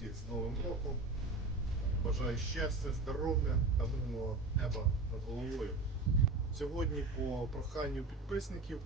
всіх з Новим роком. Бажаю щастя, здоров'я та мирного неба над головою. Сьогодні по проханню підписників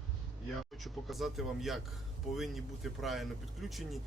я хочу показати вам, як повинні бути правильно підключені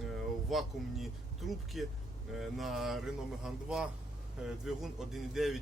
е, вакуумні трубки е, на Renault Megane 2 е, двигун 1.9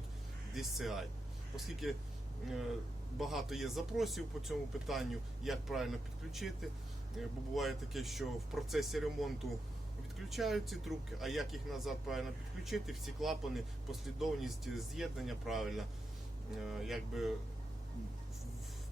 DCI. Оскільки багато є запросів по цьому питанню, як правильно підключити. Бо буває таке, що в процесі ремонту відключають ці трубки, а як їх назад правильно підключити, всі клапани, послідовність з'єднання правильно, е, якби в-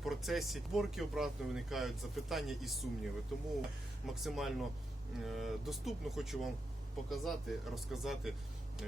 процесі зборки обратно виникають запитання і сумніви. Тому максимально е, доступно хочу вам показати, розказати,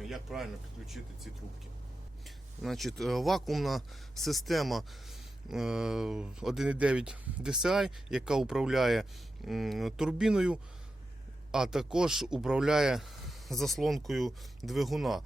е, як правильно підключити ці трубки. Значить, вакуумна система е, 1.9 DCI, яка управляє турбіною, а також управляє заслонкою двигуна.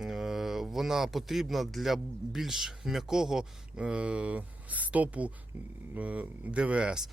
Е, Вона потрібна для більш м'якого е, стопу е, ДВС.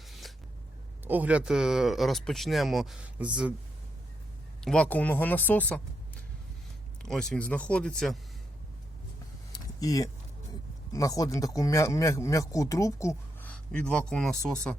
Огляд розпочнемо з вакуумного насоса. Ось він знаходиться. І знаходимо таку м'я- м'я- м'яку трубку від вакуумного насоса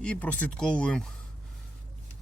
і прослідковуємо,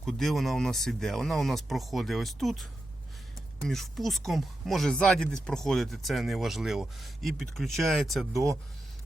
куди вона у нас йде. Вона у нас проходить ось тут, між впуском, може ззаді десь проходити, це не важливо. І підключається до,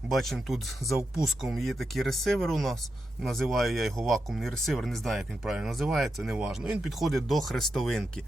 бачимо, тут за впуском є такий ресивер у нас. Називаю я його вакуумний ресивер, не знаю, як він правильно називається, не важливо. Він підходить до хрестовинки,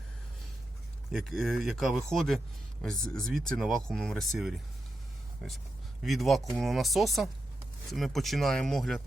е, яка виходить ось звідси на вакуумному ресивері. Ось від вакуумного насоса, це ми починаємо огляд.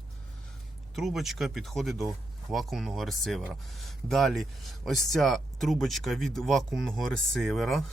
Трубочка підходить до вакуумного ресивера. Далі, ось ця трубочка від вакуумного ресивера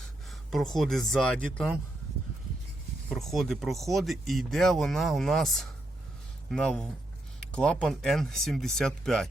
проходить ззаді там. Проходить, проходить і йде вона у нас на клапан N75.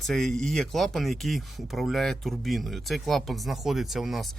Це і є клапан, який управляє турбіною. Цей клапан знаходиться у нас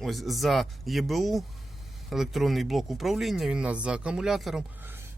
ось за ЄБУ, електронний блок управління, він у нас за акумулятором.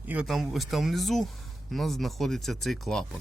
І там, ось там внизу у нас знаходиться цей клапан.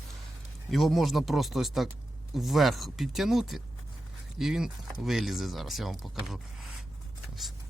Його можна просто ось так вверх підтягнути, і він вилізе зараз. Я вам покажу.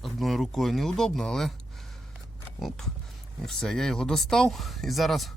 Одною рукою неудобно, але оп, і все. Я його достав і зараз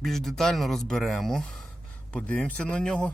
більш детально розберемо. Подивимося на нього.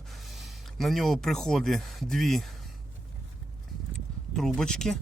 На нього приходить дві трубочки.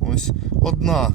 Ось одна.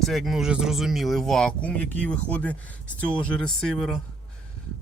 Це, як ми вже зрозуміли, вакуум, який виходить з цього ж ресивера.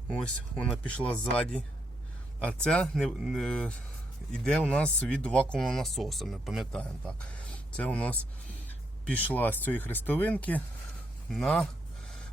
Ось вона пішла ззаді. А ця не, не, йде у нас від вакуумного насоса, ми пам'ятаємо так. Це у нас пішла з цієї хрестовинки на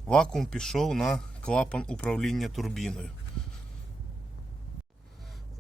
вакуум пішов на клапан управління турбіною.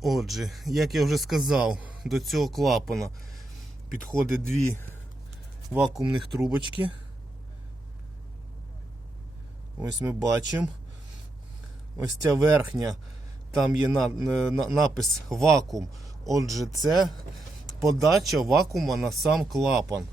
Отже, як я вже сказав, до цього клапана підходить дві вакуумних трубочки. Ось ми бачимо. Ось ця верхня, там є на, напис вакуум. Отже, це подача вакуума на сам клапан.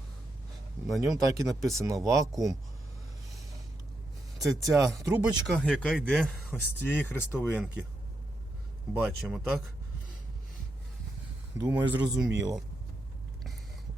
На ньому так і написано вакуум. Це ця трубочка, яка йде ось цієї хрестовинки. Бачимо, так? Думаю, зрозуміло.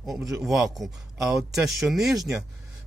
Отже, вакуум. А от ця, що нижня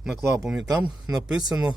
на клапані, там написано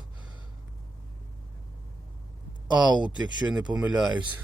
out, якщо я не помиляюсь.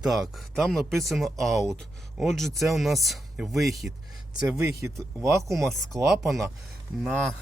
Так, там написано out. Отже, це у нас вихід. Це вихід вакуума з клапана на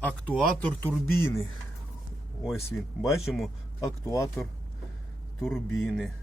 актуатор турбіни. Ось він. Бачимо актуатор турбіни.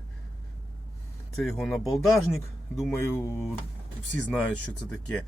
Це його набалдажник. Думаю, всі знають, що це таке.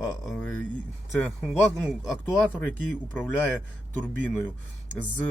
Е, Це ну, актуатор, який управляє турбіною. З,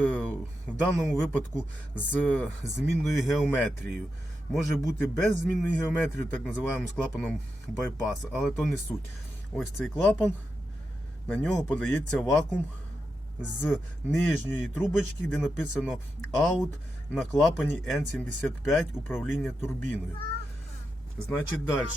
в даному випадку з змінною геометрією. Може бути без змінної геометрії, так називаємо з клапаном байпас, але то не суть. Ось цей клапан, на нього подається вакуум з нижньої трубочки, де написано out на клапані N75 управління турбіною. Значить, далі.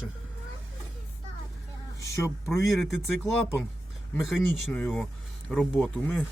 Щоб провірити цей клапан, механічну його роботу, ми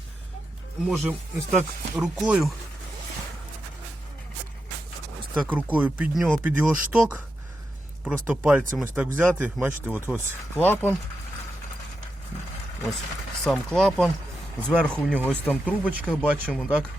можемо ось так рукою так рукою під нього, під його шток. Просто пальцем ось так взяти. Бачите, от ось клапан. Ось сам клапан. Зверху у нього ось там трубочка, бачимо, так?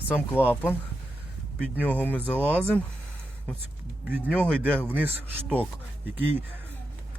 Сам клапан. Під нього ми залазимо. Ось від нього йде вниз шток, який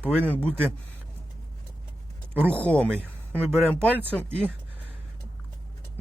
повинен бути рухомий. Ми беремо пальцем і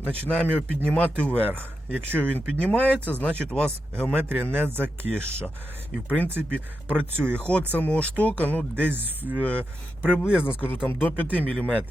починаємо його піднімати вверх. Якщо він піднімається, значить у вас геометрія не закища. І в принципі працює. Ход самого штока ну, десь е, приблизно скажу, там, до 5 мм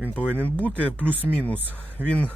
він повинен бути, плюс-мінус. Він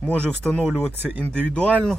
може встановлюватися індивідуально.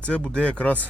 Це буде якраз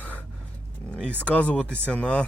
і сказуватися на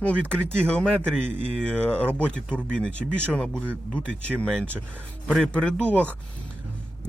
ну, відкритті геометрії і е, роботі турбіни. Чи більше вона буде дути, чи менше. При передувах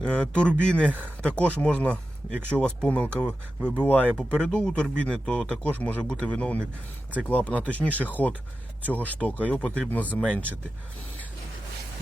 е, турбіни також можна, якщо у вас помилка вибиває по передову турбіни, то також може бути виновник цей клапан, а точніше ход цього штока. Його потрібно зменшити.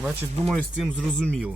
Значить, думаю, з цим зрозуміло.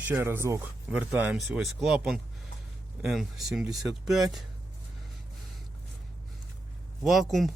Ще разок вертаємося. Ось клапан N75. Вакуум,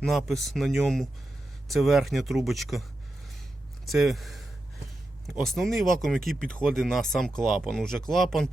напис на ньому. Це верхня трубочка. Це основний вакуум, який підходить на сам клапан. Уже клапан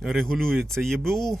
регулюється ЄБУ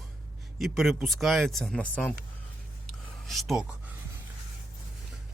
і перепускається на сам шток.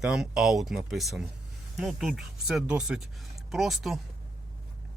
Там аут написано. Ну тут все досить просто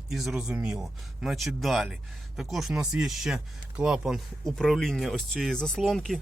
і зрозуміло. Значить далі. Також у нас є ще клапан управління ось цієї заслонки,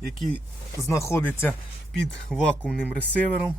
який знаходиться під вакуумним ресивером.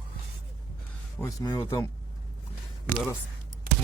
Ось ми його там зараз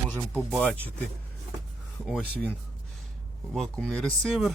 можемо побачити. Ось він. Вакуумний ресивер.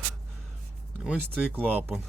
Ось цей клапан.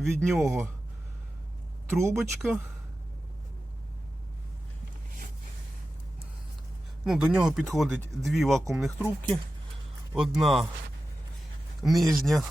Від нього трубочка. Ну, До нього підходить дві вакуумних трубки. Одна нижня,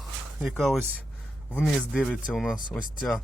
яка ось вниз дивиться у нас ось ця,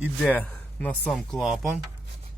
іде на сам клапан.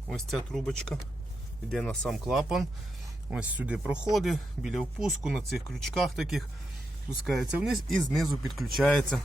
Ось ця трубочка. Йде на сам клапан. Ось сюди проходить, біля впуску, на цих крючках таких спускається вниз і знизу підключається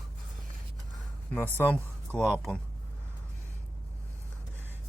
на сам клапан.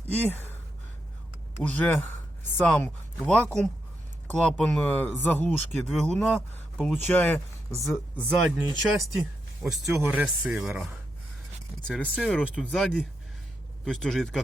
І уже сам вакуум, клапан е, заглушки двигуна получає з задньої частини ось цього ресивера. Це ресивер, ось тут ззаді. Тобто теж є така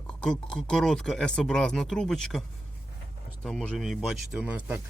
коротка S-образна трубочка. Ось там можемо її бачити, вона ось так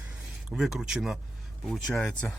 викручена. Получається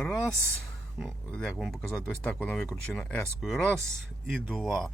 раз. Ну, як вам показати, ось так вона викручена S-кою. Раз і два.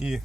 І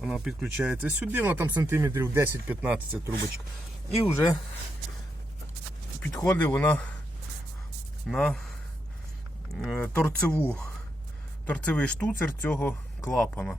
вона підключається сюди, вона там сантиметрів 10-15 ця трубочка. І вже підходить вона на е, торцеву, торцевий штуцер цього клапана,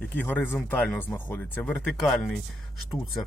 який горизонтально знаходиться. Вертикальний штуцер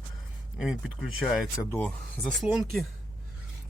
він підключається до заслонки,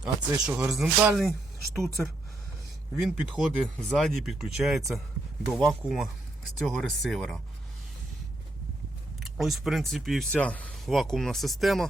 а цей, що горизонтальний штуцер, він підходить ззаді і підключається до вакуума з цього ресивера. Ось, в принципі, вся вакуумна система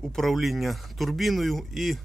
управління турбіною і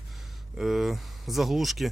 е, заглушки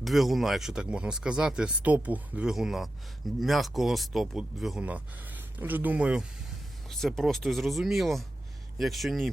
двигуна, якщо так можна сказати, стопу двигуна, м'якого стопу двигуна. Отже, думаю, все просто і зрозуміло. Якщо ні,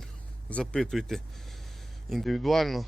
запитуйте індивідуально,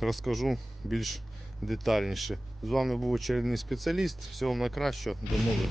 розкажу більш детальніше. З вами був очередний спеціаліст. Всього найкращого, до нових